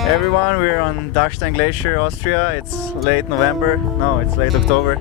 everyone, we're on Dachstein Glacier, Austria. It's late November. No, it's late October.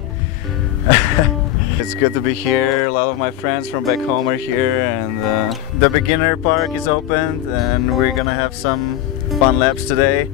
it's good to be here. A lot of my friends from back home are here, and uh, the beginner park is opened, and we're gonna have some fun laps today.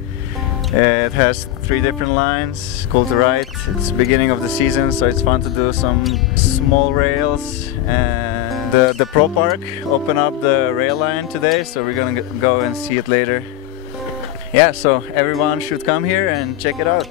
It has three different lines, cool to ride. It's beginning of the season, so it's fun to do some small rails. And the, the Pro Park opened up the rail line today, so we're gonna go and see it later. Yeah, so everyone should come here and check it out.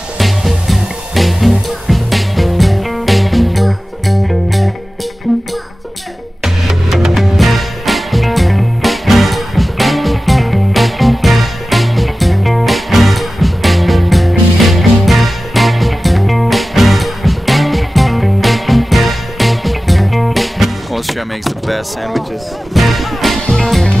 Austria makes the best sandwiches.